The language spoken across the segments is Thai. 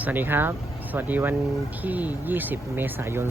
สวัสดีครับ สวัสดีวันที่ 20 เมษายน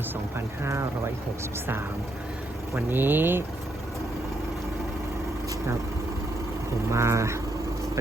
2563 วันนี้ครับผมมา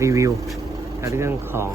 รีวิวเรื่องของ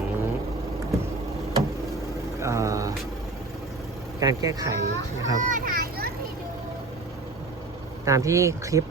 ออการแก้ไขนะครับ ตามที่คลิป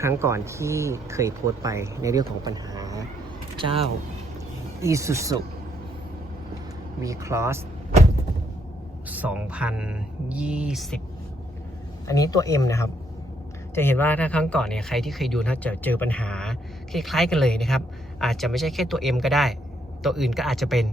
ครั้งก่อนที่เคยโพสต์ไปในเรื่องของปัญหาเจ้า V-Cross 2020 อันนี้ตัว M นะครับ จะเห็นว่าถ้าครั้งก่อนเนี่ยใครที่เคยดูนะจะเจอปัญหาคล้ายๆกันเลยนะครับ อาจจะไม่ใช่แค่ตัว M ก็ได้ ตัวอื่นก็อาจจะเป็น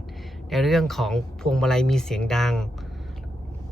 ในเรื่องของพวงมาลัยมีเสียงดัง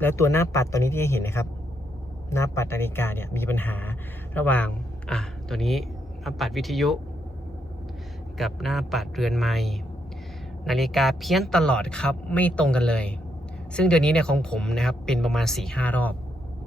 แล้วตัวหน้าปัดตัวนี้ที่เห็นนะครับ หน้าปัดนาฬิกาเนี่ยมีปัญหาระหว่างอะตัวนี้หน้าปัดวิทยุ กับหน้าปัดเรือนไม้ นาฬิกาเพี้ยนตลอดครับไม่ตรงกันเลย ซึ่งเดือนนี้เนี่ยของผมนะครับเป็นประมาณ4ี่ห้ารอบ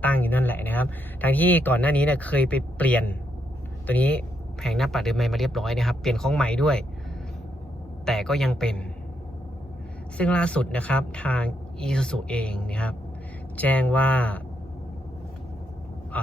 ตั้งอยู่นั่นแหละนะครับทั้งที่ก่อนหน้านี้เนี่ยเคยไปเปลี่ยน ตัวนี้แผงหน้าปัดเรือนไม้มาเรียบร้อยนะครับ เปลี่ยนของใหม่ด้วย แต่ก็ยังเป็น ซึ่งล่าสุดนะครับทาง i s u z u เองนะครับ แจ้งว่า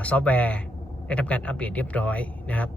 ซอฟต์แวร์ได้ทำการอัปเดตเรียบร้อยนะครับ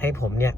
ให้ผมเนี่ย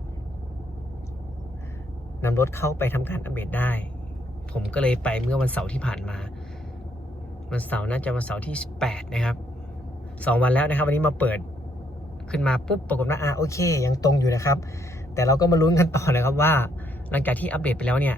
นำรถเข้าไปทำการอัปเดตได้ ผมก็เลยไปเมื่อวันเสาร์ที่ผ่านมา วันเสาร์น่าจะวันเสาร์ที่ 18 นะครับสองวันแล้วนะครับ วันนี้มาเปิดขึ้นมาปุ๊บปรากฏว่าอ่าโอเค ยังตรงอยู่นะครับ แต่เราก็มาลุ้นกันต่อนะครับว่า หลังจากที่อัปเดตไปแล้วเนี่ย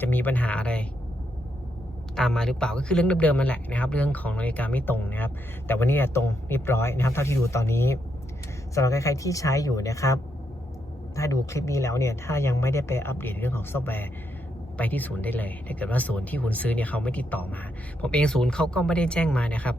จะมีปัญหาอะไร ตามมาหรือเปล่าก็คือเรื่องเดิมๆมันแหละนะครับ เรื่องของนาฬิกาไม่ตรงนะครับ แต่วันนี้เนี่ยตรงเรียบร้อยนะครับ เท่าที่ดูตอนนี้สำหรับใครๆที่ใช้อยู่นะครับ ถ้าดูคลิปนี้แล้วเนี่ย ถ้ายังไม่ได้ไปอัปเดตเรื่องของซอฟต์แวร์ไปที่ศูนย์ได้เลย ถ้าเกิดว่าศูนย์ที่คุณซื้อเนี่ยเขาไม่ติดต่อมา ผมเองศูนย์เขาก็ไม่ได้แจ้งมานะครับ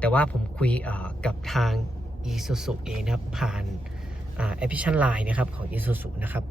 แต่ว่าผมคุยเอ่อกับทาง i s u z u เองนะครับ ผ่านแอปพลิเคชัน Line นะครับของ i s u z u นะครับ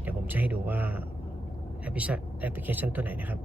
เดี๋ยวผมจะให้ดูว่าแอปพลิเคชันแอปพลิเคชันตัวไหนนะครับ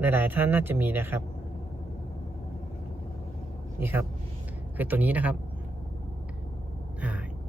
หลายๆท่านน่าจะมีนะครับ นี่ครับ คือตัวนี้นะครับ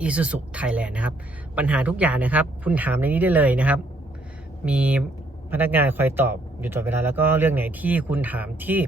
อีซูซุไทยแลนด์นะครับ ปัญหาทุกอย่างนะครับ คุณถามในนี้ได้เลยนะครับ มีพนักงานคอยตอบอยู่ตลอดเวลาแล้วก็เรื่องไหนที่คุณถามที่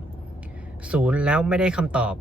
ศูนย์แล้วไม่ได้คำตอบ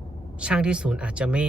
ช่างที่ศูนย์อาจจะไม่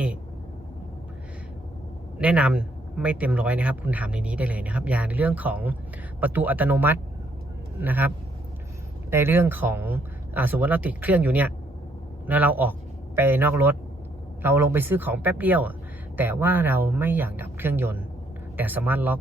แนะนำไม่เต็มร้อยนะครับ คุณถามในนี้ได้เลยนะครับ อย่างในเรื่องของประตูอัตโนมัตินะครับ ในเรื่องของอสมมติเราติดเครื่องอยู่เนี่ยแล้วเราออกไปนอกรถ เราลงไปซื้อของแป๊บเดียว แต่ว่าเราไม่อยากดับเครื่องยนต์ แต่สามารถล็อก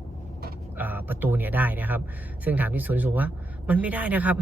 อประตูเนี่ยได้นะครับ ซึ่งถามที่ศูนย์ศูว่า มันไม่ได้นะครับ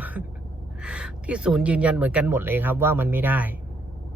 ที่ศูนย์ยืนยันเหมือนกันหมดเลยครับ ว่ามันไม่ได้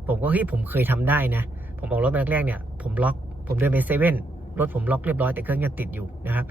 ผมก็เฮ้ยผมเคยทำได้นะ ผมออกรถแรกๆเนี่ย ผมล็อกผมเดินไปเซเว่นรถผมล็อกเรียบร้อยแต่เครื่องยังติดอยู่นะครับ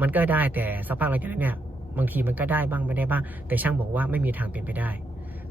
มันก็ได้แต่สักพักหลังจากนั้นเนี่ยบางทีมันก็ได้บ้างไม่ได้บ้าง แต่ช่างบอกว่าไม่มีทางเป็นไปได้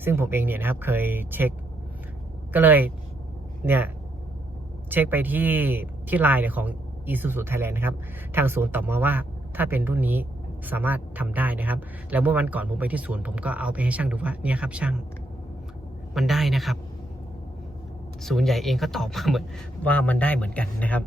ซึ่งผมเองเนี่ยนะครับเคยเช็ค ก็เลยเนี่ย เช็คไปที่ที่ไลน์ของ Isuzu Thailand นะครับ ทางศูนย์ตอบมาว่าถ้าเป็นรุ่นนี้สามารถทำได้นะครับ แล้วเมื่อวันก่อนผมไปที่ศูนย์ผมก็เอาไปให้ช่างดูว่าเนี่ยครับช่างมันได้นะครับ ศูนย์ใหญ่เองก็ตอบมาเหมือนว่ามันได้เหมือนกันนะครับ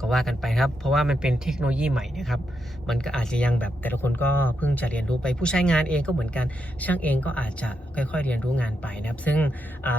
ก็ว่ากันไปครับ เพราะว่ามันเป็นเทคโนโลยีใหม่นะครับ มันก็อาจจะยังแบบแต่ละคนก็เพิ่งจะเรียนรู้ไปผู้ใช้งานเองก็เหมือนกัน ช่างเองก็อาจจะค่อย ๆ เรียนรู้งานไปนะครับ ซึ่ง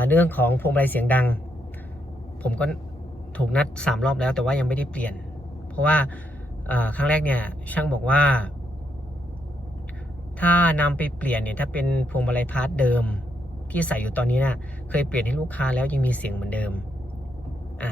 เรื่องของพวงมาลัยเสียงดัง ผมก็ถูกนัดสามรอบแล้วแต่ว่ายังไม่ได้เปลี่ยน เพราะว่าครั้งแรกเนี่ยช่างบอกว่า ถ้านำไปเปลี่ยนเนี่ยถ้าเป็นพวงมาลัยพาร์ทเดิมที่ใส่อยู่ตอนนี้นะ่ะเคยเปลี่ยนให้ลูกค้าแล้วยังมีเสียงเหมือนเดิมอะ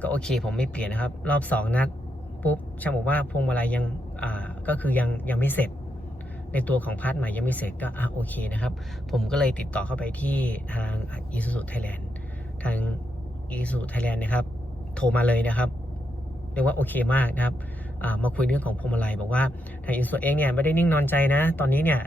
ก็โอเคผมไม่เปลี่ยนนะครับ รอบสองนัดปุ๊บช่างบอกว่าพวงมาลัยยังอ่าก็คือยังยังไม่เสร็จ ในตัวของพาร์ทใหม่ยังไม่เสร็จก็อะโอเคนะครับ ผมก็เลยติดต่อเข้าไปที่ทาง Isuzu Thailand ทาง Isuzu Thailand นะครับ โทรมาเลยนะครับเรียกว่าโอเคมากนะครับมาคุยเรื่องของพวงมาลัยบอกว่าทาง Isuzu เองเนี่ยไม่ได้นิ่งนอนใจนะ ตอนนี้เนี่ย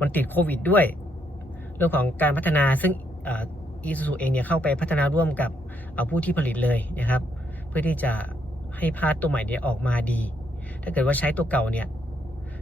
มันติดโควิดด้วย เรื่องของการพัฒนาซึ่ง Isuzu เองเนี่ยเข้าไปพัฒนาร่วมกับผู้ที่ผลิตเลยนะครับ เพื่อที่จะให้พาร์ทตัวใหม่เนี่ยออกมาดี ถ้าเกิดว่าใช้ตัวเก่าเนี่ย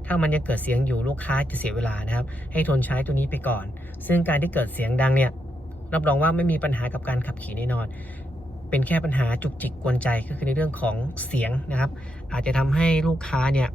ถ้ามันยังเกิดเสียงอยู่ลูกค้าจะเสียเวลานะครับ ให้ทนใช้ตัวนี้ไปก่อน ซึ่งการที่เกิดเสียงดังเนี่ย รับรองว่าไม่มีปัญหากับการขับขี่แน่นอน เป็นแค่ปัญหาจุกจิกกวนใจก็คือในเรื่องของเสียงนะครับ อาจจะทำให้ลูกค้าเนี่ย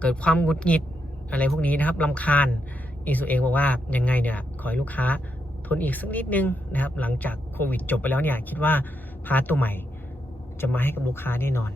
เกิดความหงุดหงิดอะไรพวกนี้นะครับลำคาญอีซูเองบอกว่ายังไงเนี่ยขอให้ลูกค้าทนอีกสักนิดนึงนะครับ หลังจากโควิดจบไปแล้วเนี่ยคิดว่าพาร์ตตัวใหม่ จะมาให้กับลูกค้าแน่นอน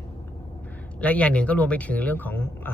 และอย่างหนึ่งก็รวมไปถึงเรื่องของอ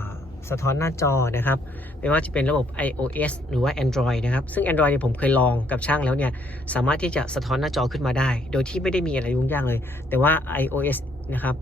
สะท้อนหน้าจอนะครับ ไม่ว่าจะเป็นระบบ iOS หรือว่า Android นะครับ ซึ่ง Android เนี่ยผมเคยลองกับช่างแล้วเนี่ย สามารถที่จะสะท้อนหน้าจอขึ้นมาได้ โดยที่ไม่ได้มีอะไรยุ่งยากเลย แต่ว่า iOS นะครับ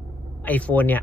iPhone เนี่ย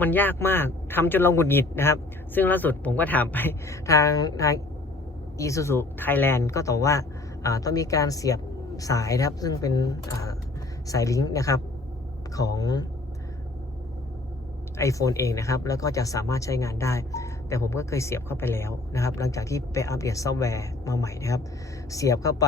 มันยากมากทำจนเราหงุดหงิดนะครับ ซึ่งล่าสุดผมก็ถามไปทางทาง Isuzu Thailand ก็ตอบว่าต้องมีการเสียบสายนะครับ ซึ่งเป็นสายลิงก์นะครับของ iPhone เองนะครับ แล้วก็จะสามารถใช้งานได้ แต่ผมก็เคยเสียบเข้าไปแล้วนะครับ หลังจากที่ไปอัปเดตซอฟต์แวร์มาใหม่นะครับ เสียบเข้าไป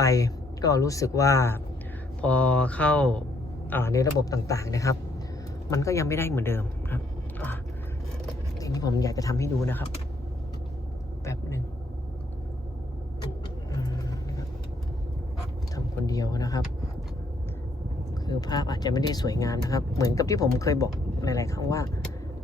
ก็รู้สึกว่าพอเข้าาในระบบต่างๆนะครับ มันก็ยังไม่ได้เหมือนเดิมครับอ่าทีนี้ผมอยากจะทำให้ดูนะครับแป๊บหนึ่งทำคนเดียวนะครับ คือภาพอาจจะไม่ได้สวยงามนะครับ เหมือนกับที่ผมเคยบอกหลาย ๆ ครั้งว่า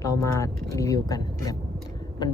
เรามารีวิวกันแบบ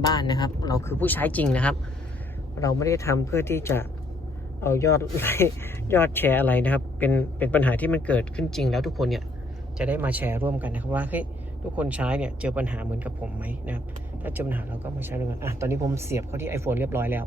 บ้านๆนะครับ เราคือผู้ใช้จริงนะครับ เราไม่ได้ทำเพื่อที่จะเอายอดไลค์ยอดแชร์อะไรนะครับ เป็นเป็นปัญหาที่มันเกิดขึ้นจริงแล้วทุกคนเนี่ยจะได้มาแชร์ร่วมกันนะครับว่าเฮ้ยทุกคนใช้เนี่ยเจอปัญหาเหมือนกับผมไหมนะครับ ถ้าเจอปัญหาเราก็มาใช้ด้วยกันอะตอนนี้ผมเสียบเข้าที่ iPhone เรียบร้อยแล้ว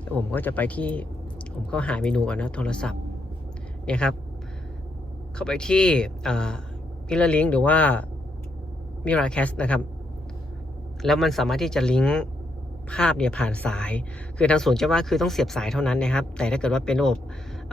แล้วผมก็จะไปที่ผมก็หาเมนูก่อนนะโทรศัพท์เนี่ยครับ เข้าไปที่ มิเ r อร์ลิงหรือว่า Miracast นะครับ แล้วมันสามารถที่จะลิงก์ภาพเนี่ยผ่านสาย คือทางศูนย์จะว่าคือต้องเสียบสายเท่านั้นนะครับ แต่ถ้าเกิดว่าเป็นระบบ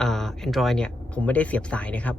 อ่า Android เนี่ย ผมไม่ได้เสียบสายนะครับ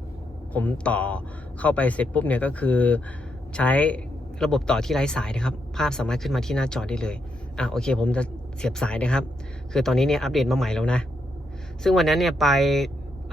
ผมต่อเข้าไปเสร็จปุ๊บเนี่ยก็คือใช้ระบบต่อที่ไร้สายนะครับ ภาพสามารถขึ้นมาที่หน้าจอได้เลย อะโอเค ผมจะเสียบสายนะครับ คือตอนนี้เนี่ยอัปเดตมาใหม่แล้วนะ ซึ่งวันนั้นเนี่ยไป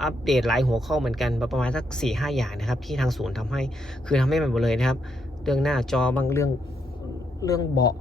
อัปเดตหลายหัวข้อเหมือนกันประมาณสักสี่ห้าอย่างนะครับ ที่ทางศูนย์ทำให้คือทำให้มันหมดเลยนะครับ เรื่องหน้าจอบางเรื่องเรื่องเบาะ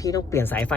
ที่ต้องเปลี่ยนสายไฟ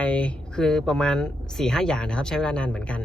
คือประมาณ4ี่ห้าอย่างนะครับ ใช้เวลานานเหมือนกัน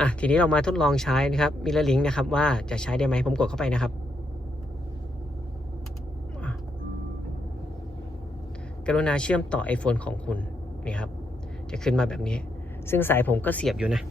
อะทีนี้เรามาทดลองใช้นะครับมิลเร์ลิงนะครับ ว่าจะใช้ได้ไหมผมกดเข้าไปนะครับกรุณาเชื่อมต่อ iPhone ของคุณนี่ครับ จะขึ้นมาแบบนี้ ซึ่งสายผมก็เสียบอยู่นะ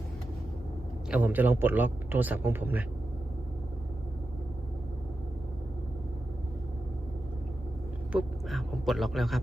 เอาผมจะลองปลดล็อกโทรศัพท์ของผมนะปุ๊บอะผมปลดล็อกแล้วครับ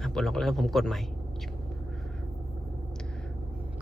อะปลดล็อกแล้วผมกดใหม่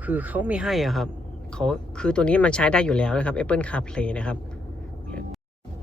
คือเขาไม่ให้อะครับเขาคือตัวนี้มันใช้ได้อยู่แล้วนะครับ Apple CarPlay นะครับ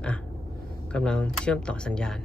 อะกำลังเชื่อมต่อสัญญาณ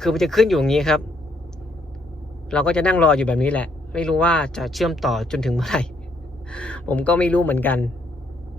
คือมันจะขึ้นอยู่อย่างนี้ครับ เราก็จะนั่งรออยู่แบบนี้แหละ ไม่รู้ว่าจะเชื่อมต่อจนถึงเมื่อไหร่ ผมก็ไม่รู้เหมือนกัน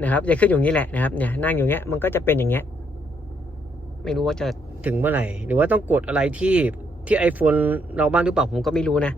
นะครับจะขึ้นอยู่างนี้แหละนะครับเนี่ยนั่งอยู่เงี้ยมันก็จะเป็นอย่างเงี้ย ไม่รู้ว่าจะถึงเมื่อไหร่ หรือว่าต้องกดอะไรที่ที่ iPhone เราบ้างหรือเปล่าผมก็ไม่รู้นะ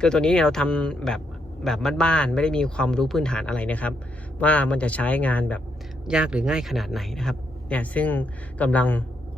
คือตัวนี้เนี่ยเราทำแบบแบบบ้านๆไม่ได้มีความรู้พื้นฐานอะไรนะครับ ว่ามันจะใช้งานแบบยากหรือง่ายขนาดไหนนะครับเนี่ยซึ่งกำลัง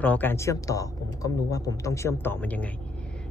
รอการเชื่อมต่อ ผมก็ไม่รู้ว่าผมต้องเชื่อมต่อมันยังไง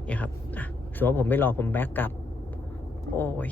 เนี่ยครับอะสมมติว่าผมไม่รอผมแบ็กกลับ โอ้ย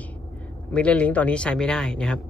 มิเ r อร์ลิงตอนนี้ใช้ไม่ได้นะครับ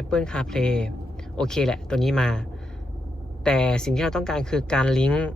Apple CarPlay โอเคแหละ ตัวนี้มา แต่สิ่งที่เราต้องการคือการลิงก์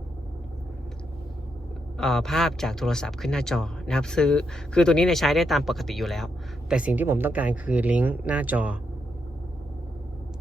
ภาพจากโทรศัพท์ขึ้นหน้าจอนะครับซื้อคือตัวนี้ใช้ได้ตามปกติอยู่แล้ว แต่สิ่งที่ผมต้องการคือลิงก์หน้าจอ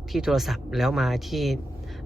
ที่โทรศัพท์แล้วมาที่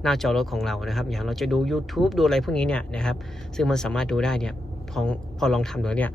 หน้าจอรถของเรานะครับ อย่างเราจะดู YouTube ดูอะไรพวกนี้เนี่ยนะครับ ซึ่งมันสามารถดูได้เนี่ยพอพอลองทำแล้วเนี่ย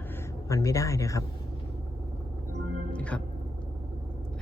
มันไม่ได้นะครับ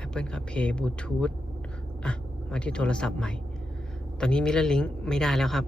Apple CarPlay Bluetooth อะ มาที่โทรศัพท์ใหม่ ตอนนี้ Mirror Link ไม่ได้แล้วครับ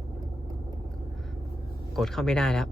กดเข้าไม่ได้แล้ว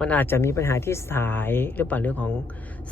มันอาจจะมีปัญหาที่สายหรือเปล่าเรื่องของ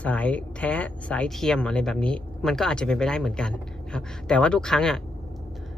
สายแท้สายเทียมอะไรแบบนี้ มันก็อาจจะเป็นไปได้เหมือนกันนะครับ แต่ว่าทุกครั้งอะ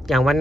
อย่างวัน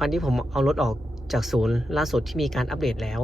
วันที่ผมเอารถออกจากศูนย์ล่าสุดที่มีการอัปเดตแล้ว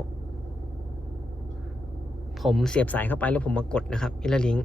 ผมเสียบสายเข้าไปแล้วผมมากดนะครับ Mirror Link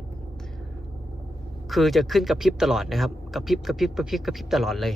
คือจะขึ้นกระพริบตลอดนะครับกระพริบกระพริบกระพริบกระพริบตลอดเลย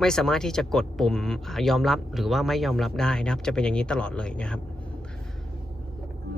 ไม่สามารถที่จะกดปุ่มยอมรับหรือว่าไม่ยอมรับได้นะครับ จะเป็นอย่างนี้ตลอดเลยนะครับ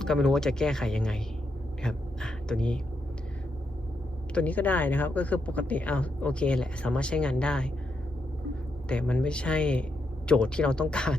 ก็ไม่รู้ว่าจะแก้ไขยังไงนะครับตัวนี้ ตัวนี้ก็ได้นะครับ ก็คือปกติเอาโอเคแหละ สามารถใช้งานได้ แต่มันไม่ใช่โจทย์ที่เราต้องการ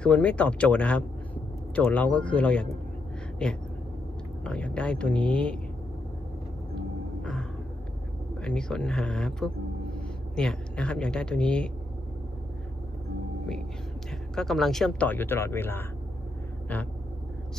คือมันไม่ตอบโจทย์นะครับ โจทย์เราก็คือเราอยากเนี่ยเราอยากได้ตัวนี้ อันนี้ค้นหาปุ๊บเนี่ยนะครับ อยากได้ตัวนี้ ก็กำลังเชื่อมต่ออยู่ตลอดเวลานะครับ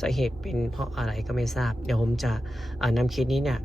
สาเหตุเป็นเพราะอะไรก็ไม่ทราบ เดี๋ยวผมจะอ่านำเคสนี้เนี่ย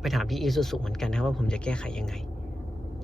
ไปถามที่อีซูซุเหมือนกันนะว่าผมจะแก้ไขยังไง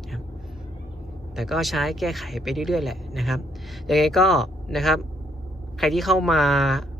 นะครับแต่ก็ใช้แก้ไขไปเรื่อยๆแหละนะครับยังไงก็นะครับ ใครที่เข้ามา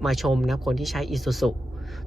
มาชมนะคนที่ใช้อีซูซุ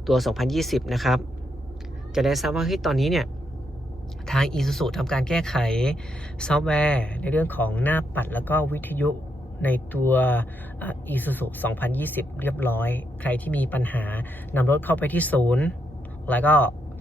ตัว 2020 นะครับ จะได้ทราบว่าเฮ้ยตอนนี้เนี่ย ทางอีซูซุทำการแก้ไขซอฟต์แวร์ ในเรื่องของหน้าปัดแล้วก็วิทยุในตัวอีซูซุ2020 เรียบร้อย ใครที่มีปัญหานำรถเข้าไปที่ศูนย์ แล้วก็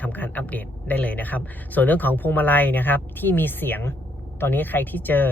ทำการอัปเดตได้เลยนะครับ ส่วนเรื่องของพวงมาลัยนะครับ ที่มีเสียงตอนนี้ใครที่เจอ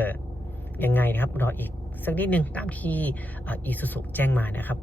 ยังไงนะครับ รออีกสักนิดนึงตามที่อีซูซุแจ้งมานะครับ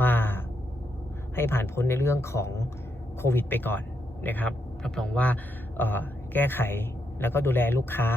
ว่าให้ผ่านพ้นในเรื่องของโควิดไปก่อนนะครับ รับรองว่าแก้ไขแล้วก็ดูแลลูกค้า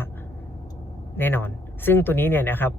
แน่นอน ซึ่งตัวนี้เนี่ยนะครับ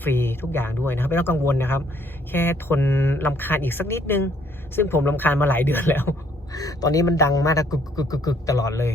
ฟรีทุกอย่างด้วยนะครับ ไม่ต้องกังวลนะครับ แค่ทนลำคาญอีกสักนิดนึง ซึ่งผมลำคาญมาหลายเดือนแล้ว ตอนนี้มันดังมากนะกึกกึกกึกกึกตลอดเลย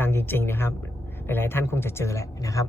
ดังจริง ๆ นะครับ หลายๆท่านคงจะเจอแหละนะครับ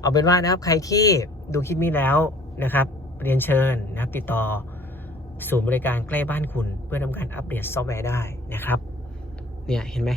เอาเป็นว่านะครับใครที่ดูคลิปนี้แล้วนะครับ เรียนเชิญนะครับติดต่อศูนย์บริการใกล้บ้านคุณ เพื่อทำการอัปเดตซอฟต์แวร์ได้นะครับ เนี่ยเห็นไหม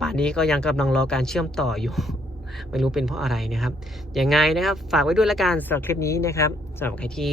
ป่านนี้ก็ยังกำลังรอการเชื่อมต่ออยู่ ไม่รู้เป็นเพราะอะไรนะครับยังไงนะครับ ฝากไว้ด้วยละกันสำหรับคลิปนี้นะครับสำหรับใครที่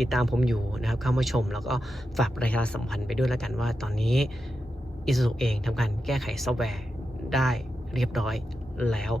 ติดตามผมอยู่นะครับ เข้ามาชม แล้วก็ฝากประชาสัมพันธ์ไปด้วยละกันว่าตอนนี้อิสุเองทำการแก้ไขซอฟต์แวร์ได้เรียบร้อยแล้ว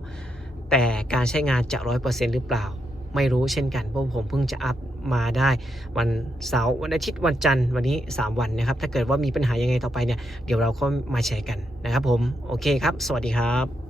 แต่การใช้งานจะร้อยเปอร์เซ็นต์หรือเปล่า ไม่รู้เช่นกันเพราะผมเพิ่งจะอัพ มาได้วันเสาร์วันอาทิตย์วันจันทร์วันนี้ 3 วันนะครับ ถ้าเกิดว่ามีปัญหายังไงต่อไปเนี่ยเดี๋ยวเราก็มาแชร์กันนะครับผมโอเคครับ สวัสดีครับ